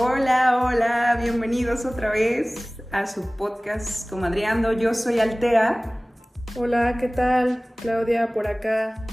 Hola, hola, bienvenidos otra vez a su podcast Comadreando. Yo soy Altea. Hola, ¿qué tal? Claudia por acá.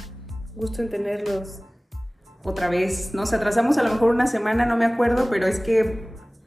Gusto en tenerlos. Otra vez, nos atrasamos a lo mejor una semana, no me acuerdo, pero es que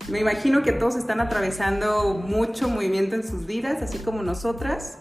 me imagino que todos están atravesando mucho movimiento en sus vidas, así como nosotras,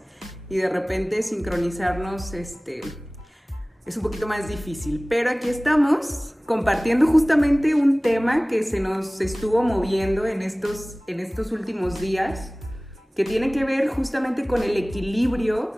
y de repente sincronizarnos este, es un poquito más difícil. Pero aquí estamos compartiendo justamente un tema que se nos estuvo moviendo en estos, en estos últimos días, que tiene que ver justamente con el equilibrio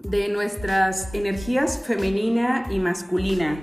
de nuestras energías femenina y masculina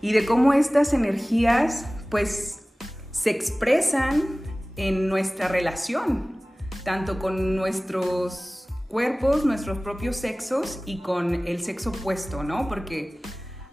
y de cómo estas energías pues se expresan en nuestra relación, tanto con nuestros cuerpos, nuestros propios sexos y con el sexo opuesto, ¿no? Porque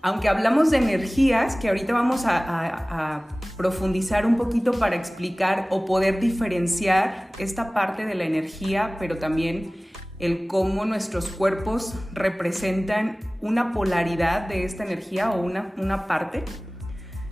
aunque hablamos de energías, que ahorita vamos a, profundizar un poquito para explicar o poder diferenciar esta parte de la energía, pero también el cómo nuestros cuerpos representan una polaridad de esta energía o una, una parte.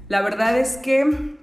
La verdad es que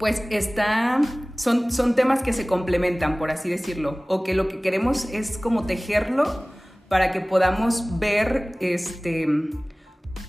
pues está, son, son temas que se complementan, por así decirlo, o que lo que queremos es como tejerlo para que podamos ver este,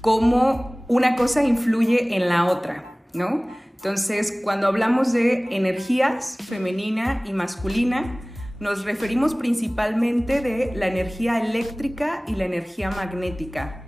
cómo una cosa influye en la otra, ¿no? Entonces, cuando hablamos de energías femenina y masculina, nos referimos principalmente de la energía eléctrica y la energía magnética.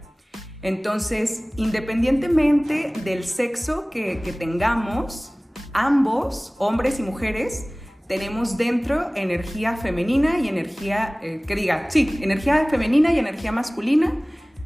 Entonces, independientemente del sexo que, que tengamos, ambos, hombres y mujeres, tenemos dentro energía femenina y energía, eh, que diga, sí, energía femenina y energía masculina,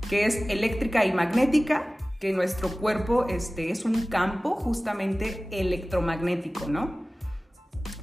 que es eléctrica y magnética, que nuestro cuerpo este, es un campo justamente electromagnético, ¿no?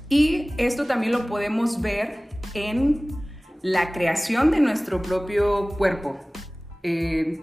Y esto también lo podemos ver en la creación de nuestro propio cuerpo. Eh,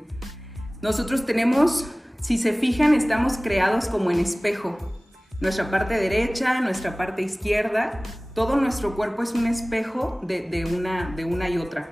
nosotros tenemos, si se fijan, estamos creados como en espejo nuestra parte derecha, nuestra parte izquierda, todo nuestro cuerpo es un espejo de, una, de y otra.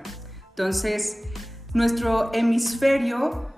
Entonces, nuestro hemisferio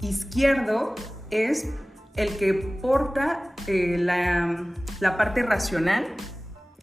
izquierdo es el que porta eh, la parte racional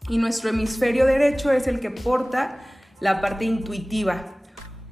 y nuestro hemisferio derecho es el que porta la parte intuitiva.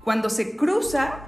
Cuando se cruza,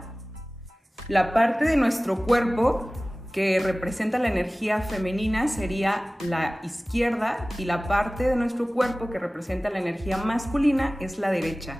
la parte de nuestro cuerpo que representa la energía femenina sería la izquierda y la parte de nuestro cuerpo que representa la energía masculina es la derecha.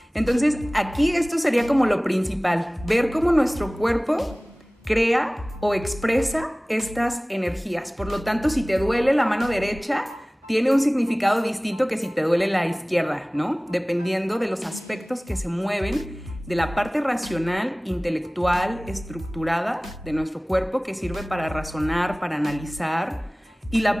Entonces, aquí esto sería como lo principal, ver cómo nuestro cuerpo crea o expresa estas energías. Por lo tanto, si te duele la mano derecha, tiene un significado distinto que si te duele la izquierda, ¿no? Dependiendo de los aspectos que se mueven de la parte racional, intelectual, estructurada de nuestro cuerpo que sirve para razonar, para analizar, y la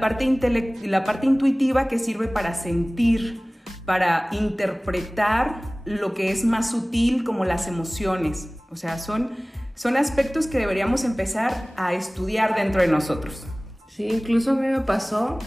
parte, la parte intuitiva que sirve para sentir, para interpretar lo que es más sutil como las emociones. O sea, son, son aspectos que deberíamos empezar a estudiar dentro de nosotros. Sí, incluso a mí me pasó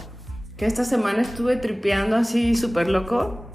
que esta semana estuve tripeando así súper loco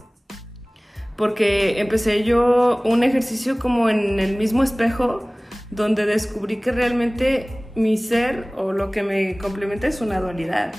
porque empecé yo un ejercicio como en el mismo espejo donde descubrí que realmente mi ser o lo que me complementa es una dualidad.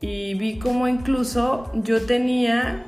Y vi como incluso yo tenía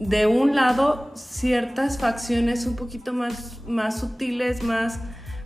de un lado ciertas facciones un poquito más, más sutiles, más,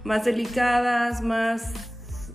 más delicadas, más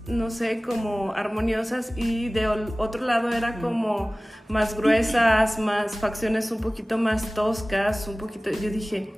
no sé, como armoniosas y de otro lado era como más gruesas, más facciones un poquito más toscas, un poquito, yo dije,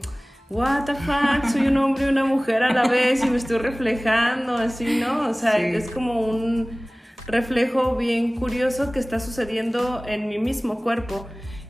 what the fuck, soy un hombre y una mujer a la vez y me estoy reflejando, así, ¿no? O sea, es como un reflejo bien curioso que está sucediendo en mi mismo cuerpo.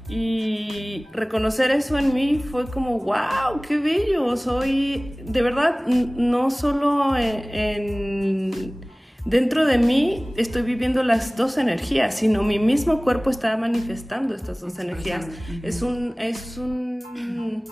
Y reconocer eso en mí fue como, wow, qué bello. Soy, de verdad, no solo en dentro de mí estoy viviendo las dos energías, sino mi mismo cuerpo está manifestando estas dos energías. Es un, es un,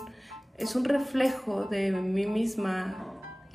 es un reflejo de mí misma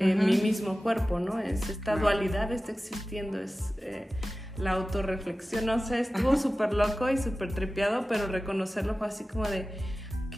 en mi mismo cuerpo, ¿no? Es esta dualidad está existiendo, es eh, la autorreflexión, no sé, estuvo súper loco y súper trepeado, pero reconocerlo fue así como de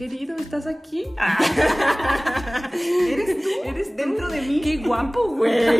querido, ¿estás aquí? Ah. ¿Eres tú? ¿Eres dentro de mí? ¡Qué guapo, güey!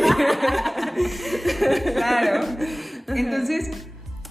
claro. Entonces,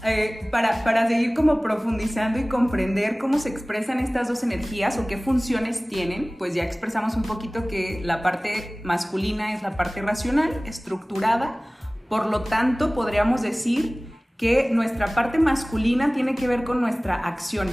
eh, para, para seguir como profundizando y comprender cómo se expresan estas dos energías o qué funciones tienen, pues ya expresamos un poquito que la parte masculina es la parte racional, estructurada, por lo tanto podríamos decir que nuestra parte masculina tiene que ver con nuestra acción,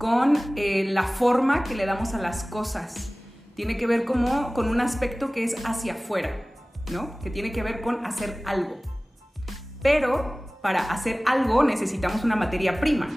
con eh, la forma que le damos a las cosas, tiene que ver como con un aspecto que es hacia afuera, ¿no? Que tiene que ver con hacer algo. Pero para hacer algo necesitamos una materia prima.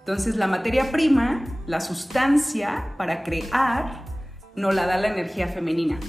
Entonces la materia prima, la sustancia para crear, nos la da la energía femenina.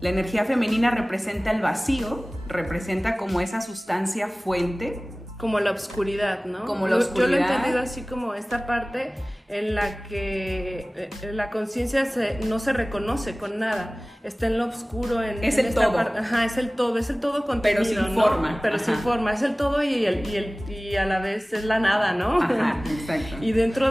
La energía femenina representa el vacío, representa como esa sustancia fuente como la oscuridad, ¿no? Como la oscuridad. Yo, lo he entendido así como esta parte en la que eh, la conciencia no se reconoce con nada, está en lo oscuro, en, es el todo. Ajá, es el todo, es el todo contenido, Pero sin forma. Pero sin forma, es el todo y, el, y, el, y, a la vez es la nada, ¿no? Ajá, exacto. y dentro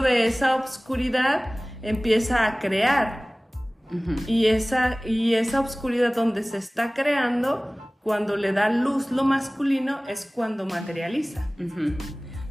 de esa oscuridad empieza a crear. y, esa, y esa oscuridad donde se está creando cuando le da luz lo masculino es cuando materializa.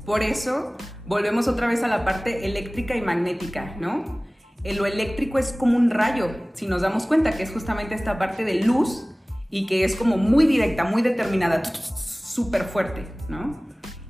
Por eso volvemos otra vez a la parte eléctrica y magnética, ¿no? Lo eléctrico es como un rayo, si nos damos cuenta que es justamente esta parte de luz y que es como muy directa, muy determinada, súper fuerte, ¿no?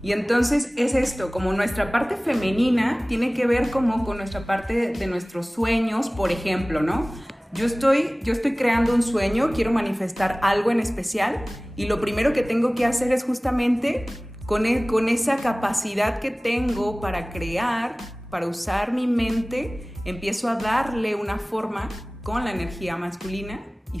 Y entonces es esto, como nuestra parte femenina tiene que ver como con nuestra parte de nuestros sueños, por ejemplo, ¿no? Yo estoy, yo estoy creando un sueño, quiero manifestar algo en especial y lo primero que tengo que hacer es justamente con, e, con esa capacidad que tengo para crear, para usar mi mente, empiezo a darle una forma con la energía masculina y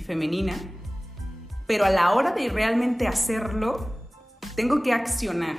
femenina, pero a la hora de realmente hacerlo, tengo que accionar.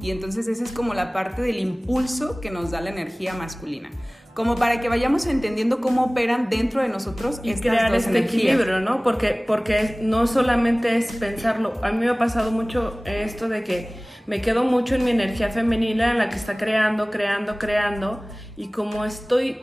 Y entonces esa es como la parte del impulso que nos da la energía masculina como para que vayamos entendiendo cómo operan dentro de nosotros y crear este equilibrio, ¿no? Porque, porque no solamente es pensarlo. A mí me ha pasado mucho esto de que me quedo mucho en mi energía femenina, en la que está creando, creando, creando, y como estoy,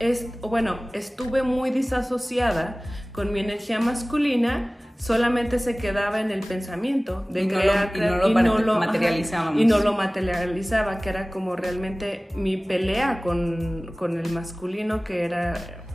es, bueno, estuve muy disasociada con mi energía masculina, solamente se quedaba en el pensamiento de crear, y no lo, materializábamos. y no lo materializaba, que era como realmente mi pelea con, con, el masculino, que era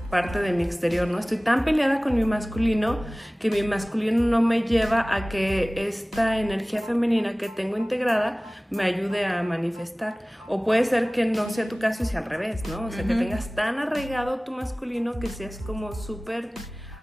parte de mi exterior, ¿no? Estoy tan peleada con mi masculino que mi masculino no me lleva a que esta energía femenina que tengo integrada me ayude a manifestar. O puede ser que no sea tu caso y sea al revés, ¿no? O sea, que tengas tan arraigado tu masculino que seas como súper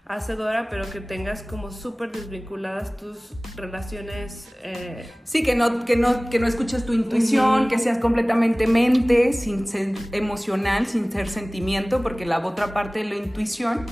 hacedora, pero que tengas como súper desvinculadas tus relaciones. Eh, sí, que no, que, no, que no escuches tu intuición, que seas completamente mente, sin ser emocional, sin ser sentimiento, porque la otra parte de la intuición,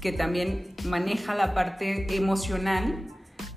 que también maneja la parte emocional,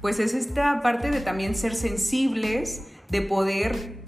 pues es esta parte de también ser sensibles, de poder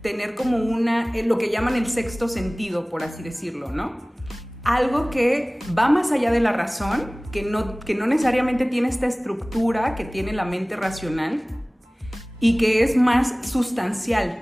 tener como una, eh, lo que llaman el sexto sentido, por así decirlo, ¿no? Algo que va más allá de la razón, que no, que no necesariamente tiene esta estructura que tiene la mente racional y que es más sustancial.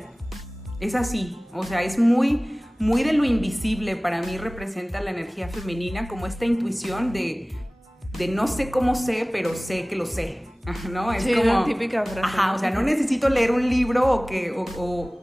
Es así, o sea, es muy, muy de lo invisible. Para mí representa la energía femenina como esta intuición de, de no sé cómo sé, pero sé que lo sé. ¿No? Es como, típica frase. Ajá, o sea, no necesito leer un libro o que, o o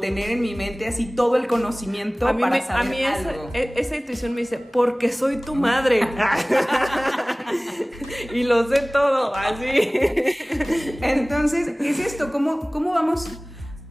tener en mi mente así todo el conocimiento para saber A mí esa, e, esa, intuición me dice, porque soy tu madre. y lo sé todo, así. Entonces, es esto, ¿cómo, cómo vamos...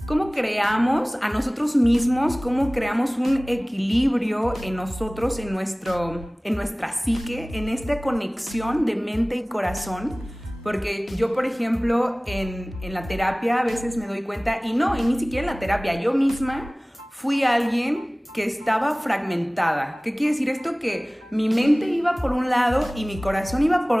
¿Cómo creamos a nosotros mismos? ¿Cómo creamos un equilibrio en nosotros, en, nuestro, en nuestra psique, en esta conexión de mente y corazón? Porque yo, por ejemplo, en, la terapia a veces me doy cuenta, y no, y ni siquiera en la terapia, yo misma fui alguien que estaba fragmentada. ¿Qué quiere decir esto? Que mi mente iba por un lado y mi corazón iba por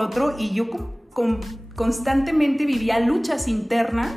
otro y yo constantemente vivía luchas internas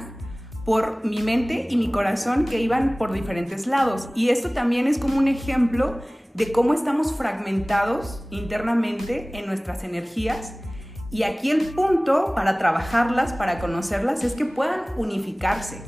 por mi mente y mi corazón que iban por diferentes lados. Y esto también es como un ejemplo de cómo estamos fragmentados internamente en nuestras energías y aquí el punto para trabajarlas, para conocerlas, es que puedan unificarse,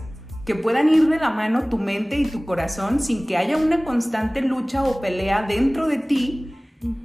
que puedan ir de la mano tu mente y tu corazón sin que haya una constante lucha o pelea dentro de ti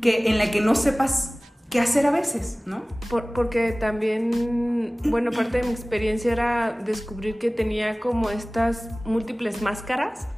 que, en la que no sepas qué hacer a veces, ¿no? porque también, bueno, parte de mi experiencia era descubrir que tenía como estas múltiples máscaras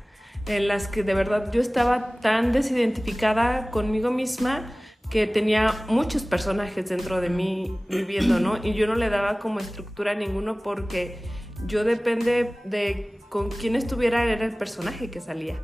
en las que de verdad yo estaba tan desidentificada conmigo misma que tenía muchos personajes dentro de mí viviendo, ¿no? Y yo no le daba como estructura a ninguno porque yo depende de con quién estuviera era el personaje que salía.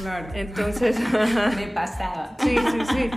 Claro. Entonces. Me pasaba. Sí, sí, sí.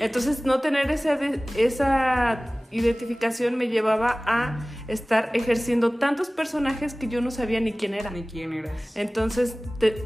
Entonces, no tener esa, esa identificación me llevaba a estar ejerciendo tantos personajes que yo no sabía ni quién era. Ni quién eras. Entonces,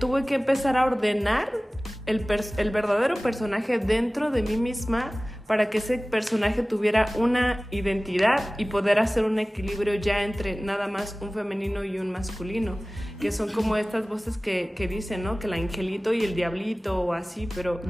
tuve que empezar a ordenar el, el verdadero personaje dentro de mí misma para que ese personaje tuviera una identidad y poder hacer un equilibrio ya entre nada más un femenino y un masculino, que son como estas voces que, que dicen, ¿no? Que el angelito y el diablito o así, pero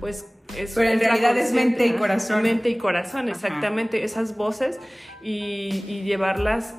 pues es... Pero en realidad es mente y corazón. Mente y corazón, exactamente, esas voces y, y llevarlas,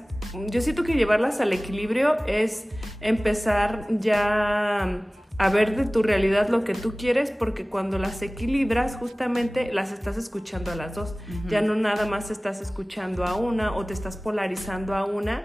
yo siento que llevarlas al equilibrio es empezar ya a ver de tu realidad lo que tú quieres, porque cuando las equilibras, justamente las estás escuchando a las dos. Ya no nada más estás escuchando a una o te estás polarizando a una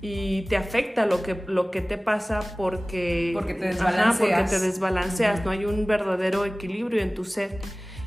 y te afecta lo que, lo que te pasa porque, porque te desbalanceas. porque te desbalanceas, no hay un verdadero equilibrio en tu ser.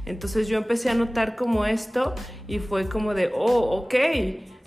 Entonces yo empecé a notar como esto y fue como de, oh, ok,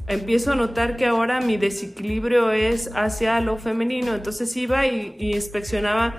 empiezo a notar que ahora mi desequilibrio es hacia lo femenino. Entonces iba y, y inspeccionaba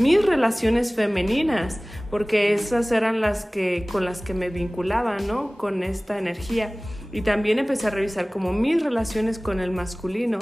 mis relaciones femeninas, porque esas eran las que con las que me vinculaba, ¿no? Con esta energía. Y también empecé a revisar como mis relaciones con el masculino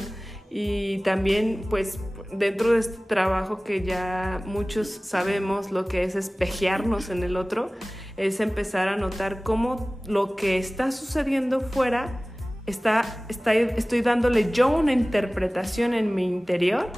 y también pues dentro de este trabajo que ya muchos sabemos lo que es espejearnos en el otro, es empezar a notar cómo lo que está sucediendo fuera está, estoy dándole yo una interpretación en mi interior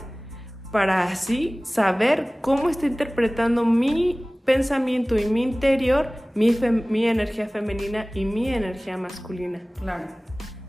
para así saber cómo está interpretando mi pensamiento y mi interior, mi, mi energía femenina y mi energía masculina. Claro.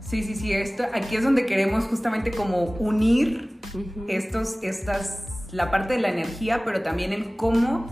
Sí, sí, sí, esto, aquí es donde queremos justamente como unir estos, estas, la parte de la energía, pero también el cómo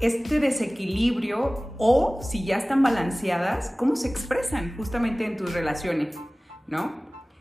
este desequilibrio o si ya están balanceadas, cómo se expresan justamente en tus relaciones, ¿no?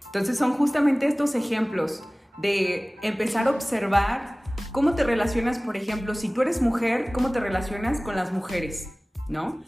Entonces son justamente estos ejemplos de empezar a observar cómo te relacionas, por ejemplo, si tú eres mujer, cómo te relacionas con las mujeres, ¿no?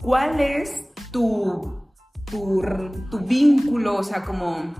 ¿Cuál es tu, tu, vínculo? O sea, como...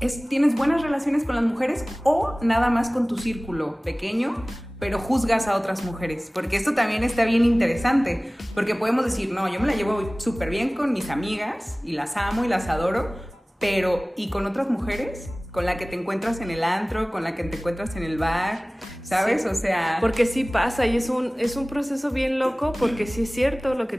Es, ¿Tienes buenas relaciones con las mujeres o nada más con tu círculo pequeño, pero juzgas a otras mujeres? Porque esto también está bien interesante, porque podemos decir, no, yo me la llevo súper bien con mis amigas y las amo y las adoro, pero ¿y con otras mujeres? Con la que te encuentras en el antro, con la que te encuentras en el bar, ¿sabes? O sea... Porque sí pasa y es un, es un proceso bien loco porque sí es cierto lo que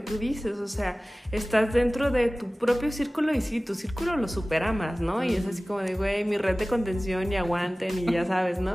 tú dices, o sea, estás dentro de tu propio círculo y sí, tu círculo lo superamas, ¿no? Y es así como de, güey, mi red de contención y aguanten y ya sabes, ¿no?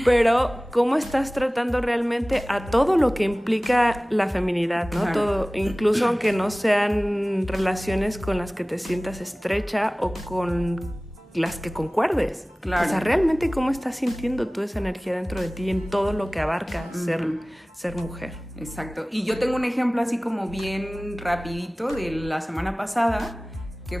Pero ¿cómo estás tratando realmente a todo lo que implica la feminidad, ¿no? Todo, incluso aunque no sean relaciones con las que te sientas estrecha o con las que concuerdes. Claro. O sea, realmente cómo estás sintiendo tú esa energía dentro de ti en todo lo que abarca ser, ser mujer. Exacto. Y yo tengo un ejemplo así como bien rapidito de la semana pasada, que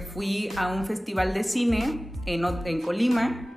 fui a un festival de cine en, en Colima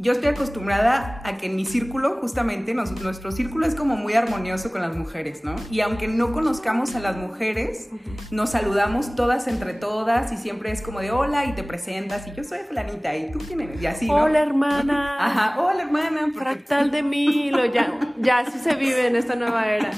yo estoy acostumbrada a que en mi círculo, justamente, nuestro círculo es como muy armonioso con las mujeres, ¿no? Y aunque no conozcamos a las mujeres, nos saludamos todas entre todas y siempre es como de hola y te presentas y yo soy flanita y tú quién eres y así, ¿no? Hola hermana. Ajá, hola hermana. Fractal de Milo, ya, ya así se vive en esta nueva era.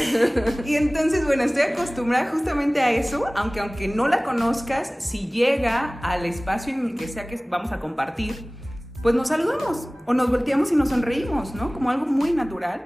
y entonces, bueno, estoy acostumbrada justamente a eso, aunque aunque no la conozcas, si llega al espacio en el que sea que vamos a compartir, pues nos saludamos o nos volteamos y nos sonreímos, ¿no? Como algo muy natural.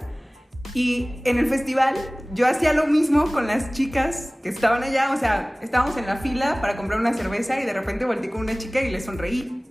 Y en el festival yo hacía lo mismo con las chicas que estaban allá, o sea, estábamos en la fila para comprar una cerveza y de repente volteé con una chica y le sonreí.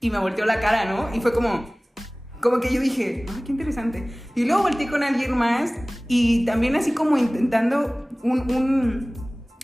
Y me volteó la cara, ¿no? Y fue como, como que yo dije, ay, qué interesante. Y luego volteé con alguien más y también así como intentando un, un,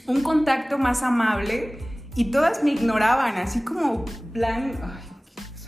un contacto más amable y todas me ignoraban, así como plan, ay,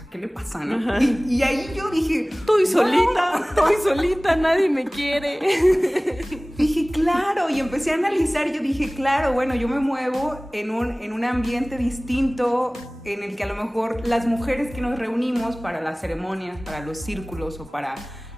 ¿qué le pasa, no? Y, ahí yo dije, estoy solita, estoy solita, nadie me quiere. dije, claro, y empecé a analizar, yo dije, claro, bueno, yo me muevo en un, en un ambiente distinto en el que a lo mejor las mujeres que nos reunimos para las ceremonias, para los círculos o para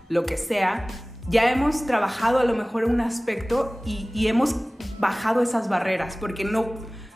lo que sea, ya hemos trabajado a lo mejor un aspecto y, y hemos bajado esas barreras, porque no,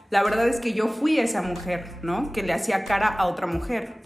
la verdad es que yo fui esa mujer, ¿no? Que le hacía cara a otra mujer.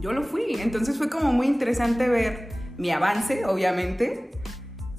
Yo lo fui, entonces fue como muy interesante ver mi avance, obviamente,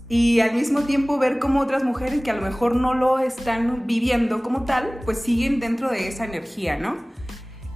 y al mismo tiempo ver cómo otras mujeres que a lo mejor no lo están viviendo como tal, pues siguen dentro de esa energía, ¿no?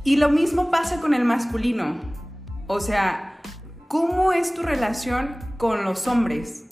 Y lo mismo pasa con el masculino. O sea, ¿cómo es tu relación con los hombres?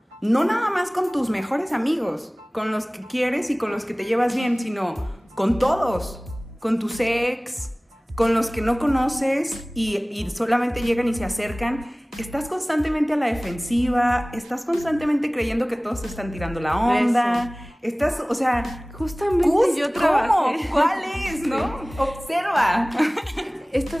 No nada más con tus mejores amigos, con los que quieres y con los que te llevas bien, sino con todos, con tus ex, con los que no conoces y, solamente llegan y se acercan. Estás constantemente a la defensiva, estás constantemente creyendo que todos te están tirando la onda. Estás, o sea, justamente yo trabajé. ¿Cómo? ¿Cuál es, no? Observa. Esta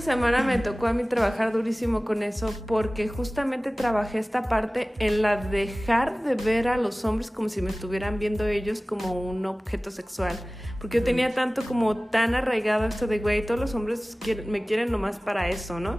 semana me tocó a mí trabajar durísimo con eso porque justamente trabajé esta parte en la dejar de ver a los hombres como si me estuvieran viendo ellos como un objeto sexual. Porque yo tenía tanto como tan arraigado esto de, güey, todos los hombres me quieren nomás para eso, ¿no?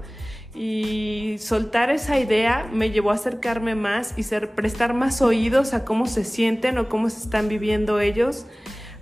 Y soltar esa idea me llevó a acercarme más y ser, prestar más oídos a cómo se sienten o cómo se están viviendo ellos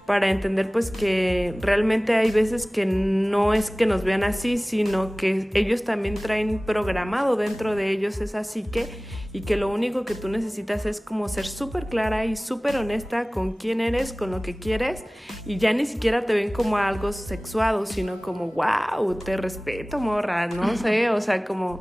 para entender pues que realmente hay veces que no es que nos vean así, sino que ellos también traen programado dentro de ellos esa psique y que lo único que tú necesitas es como ser súper clara y súper honesta con quién eres, con lo que quieres y ya ni siquiera te ven como algo sexuado, sino como, wow, te respeto, morra, no sé, o sea, como,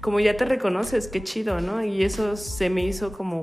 como ya te reconoces, qué chido, ¿no? Y eso se me hizo como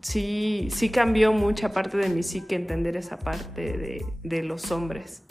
sí, sí cambió mucha parte de mi psique entender esa parte de, de los hombres.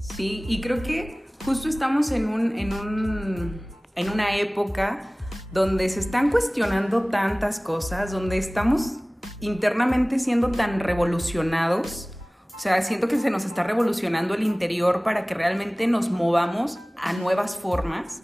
Sí, y creo que justo estamos en, un, en, un, en una época donde se están cuestionando tantas cosas, donde estamos internamente siendo tan revolucionados. O sea, siento que se nos está revolucionando el interior para que realmente nos movamos a nuevas formas,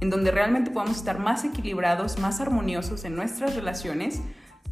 en donde realmente podamos estar más equilibrados, más armoniosos en nuestras relaciones,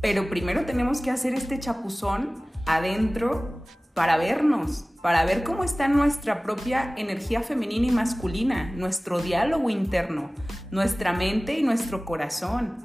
pero primero tenemos que hacer este chapuzón adentro para vernos, para ver cómo está nuestra propia energía femenina y masculina, nuestro diálogo interno, nuestra mente y nuestro corazón.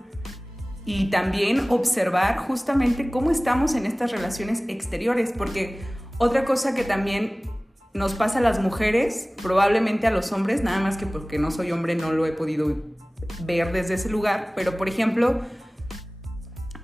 Y también observar justamente cómo estamos en estas relaciones exteriores, porque otra cosa que también nos pasa a las mujeres, probablemente a los hombres, nada más que porque no soy hombre no lo he podido ver desde ese lugar, pero por ejemplo,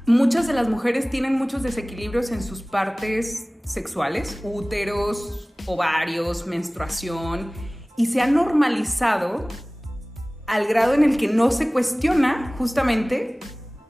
muchas de las mujeres tienen muchos desequilibrios en sus partes sexuales, úteros, ovarios, menstruación, y se ha normalizado al grado en el que no se cuestiona justamente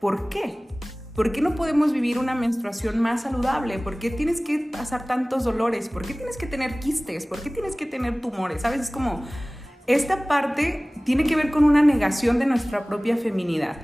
por qué. ¿Por qué no podemos vivir una menstruación más saludable? ¿Por qué tienes que pasar tantos dolores? ¿Por qué tienes que tener quistes? ¿Por qué tienes que tener tumores? ¿Sabes? Es como, esta parte tiene que ver con una negación de nuestra propia feminidad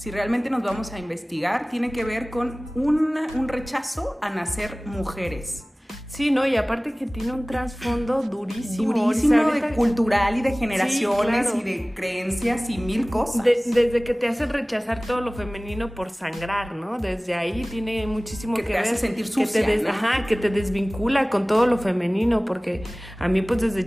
si realmente nos vamos a investigar, tiene que ver con un rechazo a nacer mujeres. Sí, no, y aparte que tiene un trasfondo durísimo. Durísimo, de cultural y de generaciones y de creencias y mil cosas. desde que te hacen rechazar todo lo femenino por sangrar, ¿no? Desde ahí tiene muchísimo que, que te hace sentir sucia, que te Ajá, que te desvincula con todo lo femenino, porque a mí pues desde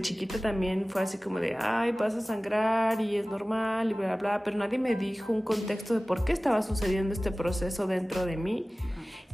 chiquita también fue así como de, ay, vas a sangrar y es normal y bla, bla, bla, pero nadie me dijo un contexto de por qué estaba sucediendo este proceso dentro de mí.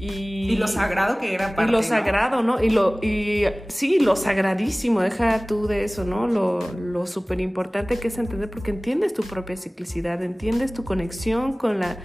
Y, lo sagrado que era para Y lo sagrado, ¿no? Y, lo, y sí, lo sagradísimo, deja tú de eso, ¿no? Lo, lo súper importante que es entender, porque entiendes tu propia ciclicidad, entiendes tu conexión con la,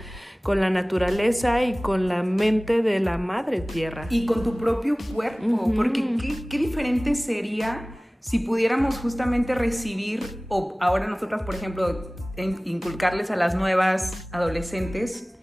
con la naturaleza y con la mente de la madre tierra. Y con tu propio cuerpo, porque qué, qué diferente sería si pudiéramos justamente recibir, o ahora nosotras, por ejemplo, inculcarles a las nuevas adolescentes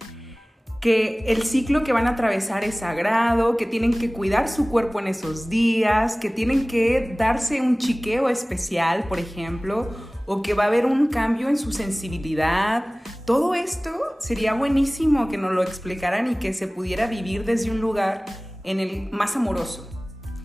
que el ciclo que van a atravesar es sagrado, que tienen que cuidar su cuerpo en esos días, que tienen que darse un chiqueo especial, por ejemplo, o que va a haber un cambio en su sensibilidad. Todo esto sería buenísimo que nos lo explicaran y que se pudiera vivir desde un lugar en el más amoroso,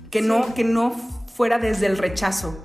que no que no fuera desde el rechazo,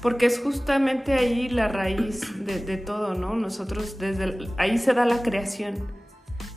Porque es justamente ahí la raíz de, de todo, ¿no? Nosotros desde el- ahí se da la creación,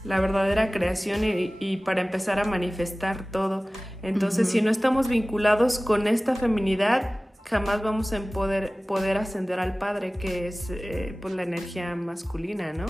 la verdadera creación y, y para empezar a manifestar todo. Entonces, si no estamos vinculados con esta feminidad, jamás vamos a poder, poder ascender al Padre, que es eh, pues, la energía masculina, ¿no?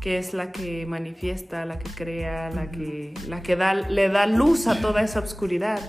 Que es la que manifiesta, la que crea, la que, la que da, le da luz a toda esa oscuridad.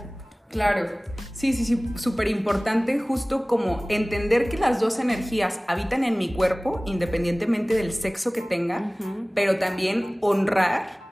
Claro, sí, sí, sí, súper importante justo como entender que las dos energías habitan en mi cuerpo independientemente del sexo que tenga, pero también honrar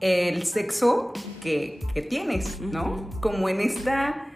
el sexo que, que tienes, ¿no? Como en esta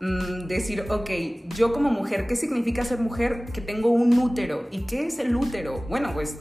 mm, decir, ok, yo como mujer, ¿qué significa ser mujer? Que tengo un útero. ¿Y qué es el útero? Bueno, pues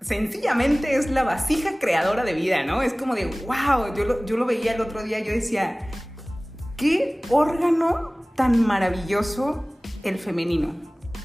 sencillamente es la vasija creadora de vida, ¿no? Es como de, wow, yo lo, yo lo veía el otro día, yo decía, qué órgano tan maravilloso el femenino,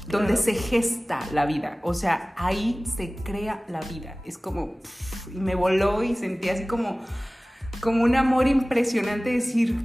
donde Claro. se gesta la vida, o sea, ahí se crea la vida. Es como, pff, y me voló y sentí así como, como un amor impresionante decir,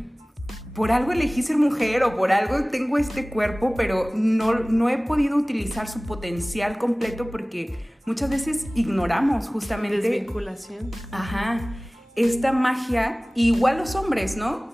por algo elegí ser mujer o por algo tengo este cuerpo, pero no, no he podido utilizar su potencial completo porque muchas veces ignoramos justamente Desvinculación. Ajá. Esta magia, igual los hombres, ¿no?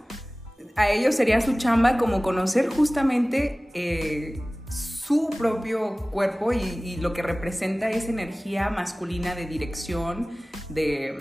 A ellos sería su chamba como conocer justamente eh, su propio cuerpo y, y lo que representa esa energía masculina de dirección, de,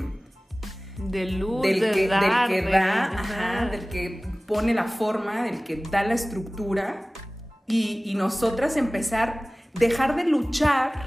De luz, del, de que, dar, del que da, ajá, del que pone la forma, del que da la estructura y, y nosotras empezar, dejar de luchar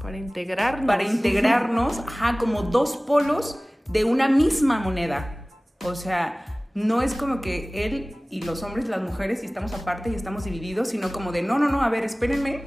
Para integrarnos. para integrarnos, ajá, como dos polos de una misma moneda. O sea, no es como que él y los hombres, las mujeres, y estamos aparte y estamos divididos, sino como de, no, no, no, a ver, espérenme,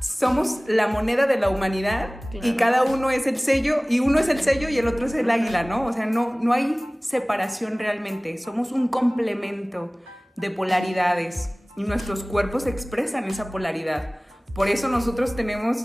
somos la moneda de la humanidad y cada uno es el sello, y uno es el sello y el otro es el águila, ¿no? O sea, no, no hay separación realmente, somos un complemento de polaridades y nuestros cuerpos expresan esa polaridad. Por eso nosotros tenemos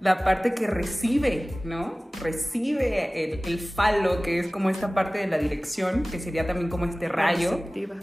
la parte que recibe, ¿no? Recibe el, el falo, que es como esta parte de la dirección, que sería también como este rayo. Receptiva.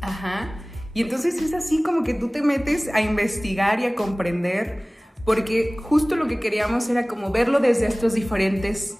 Ajá. Y entonces es así como que tú te metes a investigar y a comprender, porque justo lo que queríamos era como verlo desde estos diferentes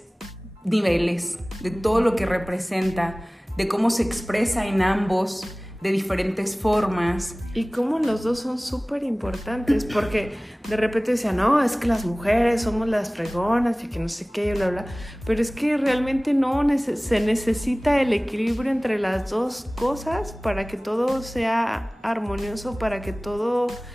niveles, de todo lo que representa, de cómo se expresa en ambos, de diferentes formas. Y como los dos son súper importantes, porque de repente decían, no, es que las mujeres somos las fregonas y que no sé qué, y bla, bla. Pero es que realmente no se necesita el equilibrio entre las dos cosas para que todo sea armonioso, para que todo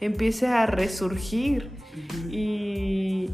empiece a resurgir. Y,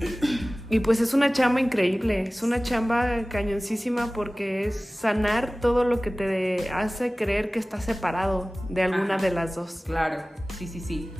y pues es una chamba increíble, es una chamba cañoncísima porque es sanar todo lo que te hace creer que está separado de alguna Ajá. de las dos. Claro, sí, sí, sí.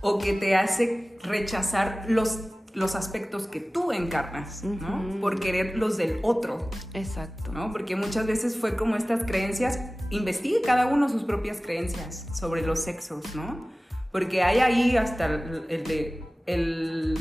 O que te hace rechazar los, los aspectos que tú encarnas, ¿no? Por querer los del otro. Exacto. ¿no? Porque muchas veces fue como estas creencias, investigue cada uno sus propias creencias sobre los sexos, ¿no? Porque hay ahí hasta el de, el,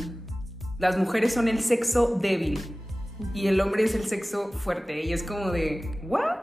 las mujeres son el sexo débil y el hombre es el sexo fuerte y es como de, ¿what?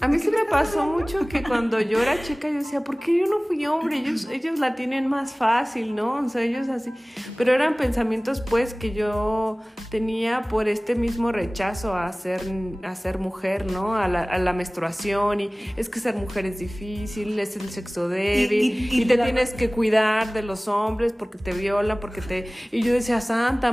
A mí ¿de sí me pasó mucho que cuando yo era chica yo decía, ¿por qué yo no fui hombre? Ellos, ellos la tienen más fácil, ¿no? O sea, ellos así. Pero eran pensamientos pues que yo tenía por este mismo rechazo a ser, a ser mujer, ¿no? A la, a la menstruación y es que ser mujer es difícil, es el sexo débil y- y, y te la- tienes que cuidar de los hombres porque te violan, porque te... Y yo decía, santa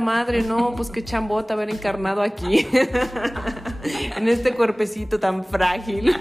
madre, no, pues qué chambota haber encarnado aquí. en este cuerpecito tan frágil.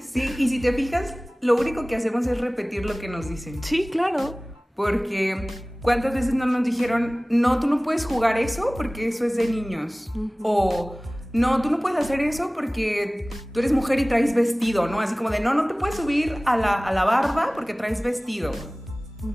Sí, y si te fijas, lo único que hacemos es repetir lo que nos dicen. Sí, claro. Porque cuántas veces no nos dijeron, no, tú no puedes jugar eso porque eso es de niños. O no, tú no puedes hacer eso porque tú eres mujer y traes vestido, ¿no? Así como de, no, no te puedes subir a la, a la barba porque traes vestido.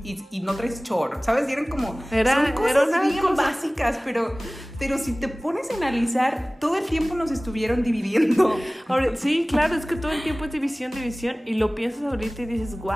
Y, y no traes short, ¿sabes? Y eran como. Era- son cosas era bien cosa- básicas, pero, pero si te pones a analizar, todo el tiempo nos estuvieron dividiendo. Ahora, sí, claro, es que todo el tiempo es división, división, y lo piensas ahorita y dices, wow,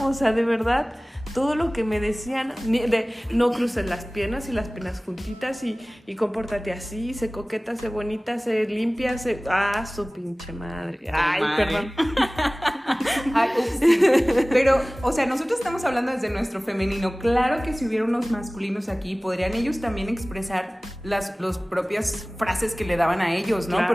o sea, de verdad, todo lo que me decían, de no cruces las piernas y las piernas juntitas y, y compórtate así, sé coqueta, sé bonita, sé limpia, sé... Ah, su pinche madre. Ay, madre. perdón. Ay, ups. Pero, o sea, nosotros estamos hablando desde nuestro femenino. Claro que si hubiera unos masculinos aquí, podrían ellos también expresar las los propias frases que le daban a ellos, ¿no? Claro.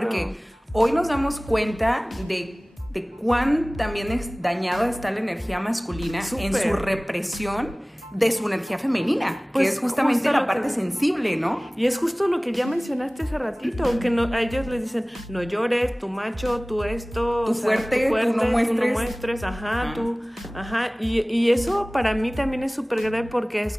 Porque hoy nos damos cuenta de, de cuán también es dañada está la energía masculina en Súper. su represión de su energía femenina, Pues que es justamente la que- parte sensible, ¿no? Y es justo lo que ya mencionaste hace ratito, que no, a ellos les dicen, no llores, tu macho, tú esto, Tú fuerte, tú no muestres. muestres, ajá, Ajá. tú, ajá. Y, y eso para mí también es súper grave porque es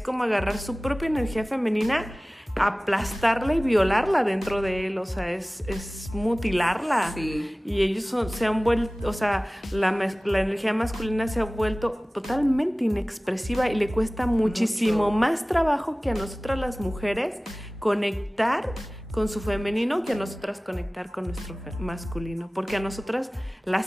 como agarrar su propia energía femenina, aplastarla y violarla dentro de él, o sea, es, es mutilarla. Sí. Y ellos son- se han vuelto, o sea, la, la energía masculina se ha vuelto totalmente inexpresiva y le cuesta muchísimo Mucho. más trabajo que a nosotras las mujeres conectar con su femenino que a nosotras conectar con nuestro masculino. Porque a nosotras las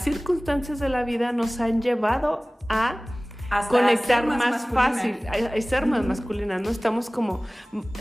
circunstancias de la vida nos han llevado a Hasta conectar más, más fácil, a, a ser más masculina, ¿no? Estamos como,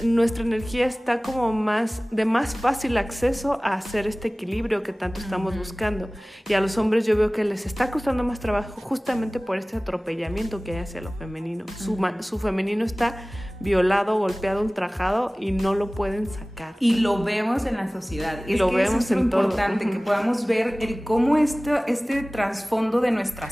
nuestra energía está como más, de más fácil acceso a hacer este equilibrio que tanto estamos buscando. Y a los hombres yo veo que les está costando más trabajo justamente por este atropellamiento que hay hacia lo femenino. Su, ma- su femenino está violado, golpeado, ultrajado y no lo pueden sacar. Y lo vemos en la sociedad. Y Es lo que eso vemos es lo en importante, que podamos ver el cómo este, este trasfondo de nuestra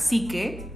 psique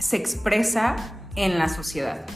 se expresa en la sociedad.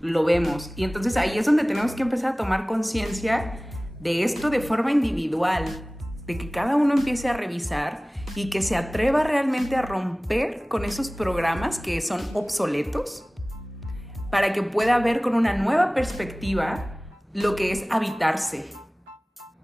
Lo vemos. Y entonces ahí es donde tenemos que empezar a tomar conciencia de esto de forma individual, de que cada uno empiece a revisar y que se atreva realmente a romper con esos programas que son obsoletos para que pueda ver con una nueva perspectiva lo que es habitarse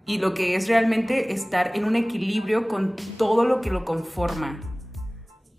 y lo que es realmente estar en un equilibrio con todo lo que lo conforma.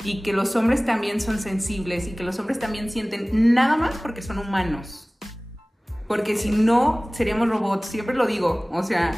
Y que los hombres también son sensibles y que los hombres también sienten nada más porque son humanos. Porque si no, seríamos robots, siempre lo digo. O sea,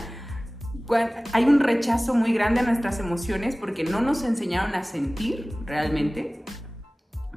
hay un rechazo muy grande a nuestras emociones porque no nos enseñaron a sentir realmente.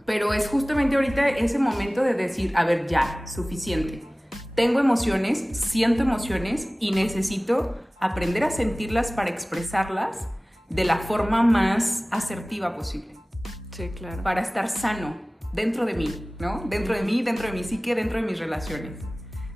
Pero es justamente ahorita ese momento de decir, a ver, ya, suficiente. Tengo emociones, siento emociones y necesito aprender a sentirlas para expresarlas de la forma más asertiva posible, Sí, claro. para estar sano dentro de mí, ¿no? Dentro de mí, dentro de mi psique, dentro de mis relaciones.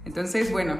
Entonces, bueno,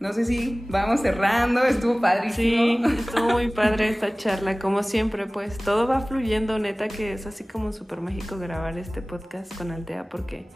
no sé si vamos cerrando, estuvo Sí, padrísimo. estuvo muy padre esta charla, como siempre, pues todo va fluyendo, neta que es así como súper mágico grabar este podcast con Altea, porque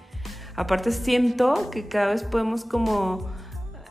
aparte siento que cada vez podemos como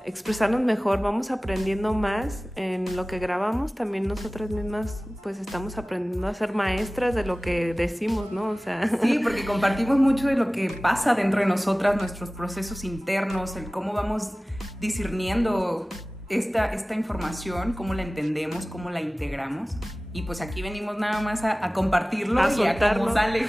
expresarnos mejor, vamos aprendiendo más en lo que grabamos, también nosotras mismas pues estamos aprendiendo a ser maestras de lo que decimos, ¿no? O sea, Sí, porque compartimos mucho de lo que pasa dentro de nosotras, nuestros procesos internos, el cómo vamos discerniendo esta, esta información, cómo la entendemos, cómo la integramos. Y pues aquí venimos nada más a, a compartirlo A y a cómo sale.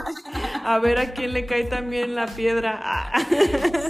a ver a quién le cae también la piedra. Ah.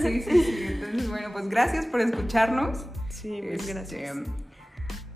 Sí, sí, sí. Entonces, bueno, pues gracias por escucharnos. Sí, Este, gracias.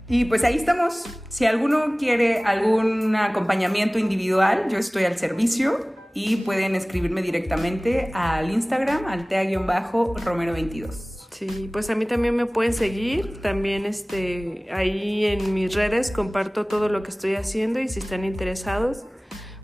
Y pues ahí estamos. Si alguno quiere algún acompañamiento individual, yo estoy al servicio y pueden escribirme directamente al Instagram, altea-romero22. Sí, pues a mí también me pueden seguir, también este, ahí en mis redes comparto todo lo que estoy haciendo y si están interesados,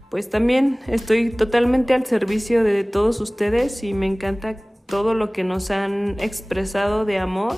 pues también estoy totalmente al servicio de todos ustedes y me encanta todo lo que nos han expresado de amor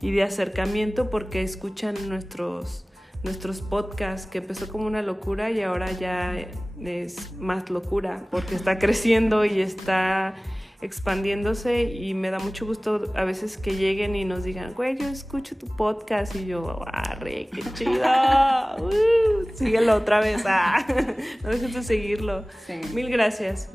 y de acercamiento porque escuchan nuestros nuestros podcasts que empezó como una locura y ahora ya es más locura porque está creciendo y está expandiéndose y me da mucho gusto a veces que lleguen y nos digan, güey, yo escucho tu podcast y yo, arre, qué chido, uh, síguelo otra vez, ah, no dejes de seguirlo. Mil gracias,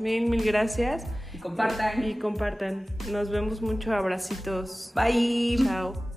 mil, mil gracias. Y compartan. Y compartan. Nos vemos mucho, abracitos. Bye. Chao.